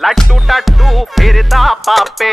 ਲੱਟੂ ਟੱਟੂ ਫਿਰਦਾ ਪਾਪੇ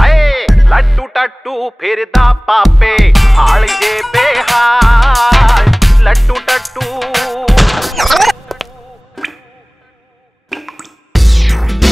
ਹਾਏ ਲੱਟੂ ਟੱਟੂ ਫਿਰਦਾ ਪਾਪੇ ਹਾਲ ਜੇ ਬੇਹਾਲ ਲੱਟੂ ਟੱਟੂ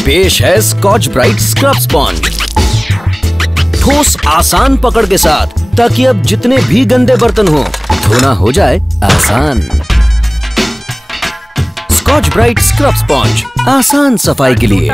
पेश है स्कॉच ब्राइट स्क्रब स्पॉन्ज ठोस आसान पकड़ के साथ ताकि अब जितने भी गंदे बर्तन हो धोना हो जाए आसान स्कॉच ब्राइट स्क्रब स्पॉन्ज आसान सफ़ाई के लिए।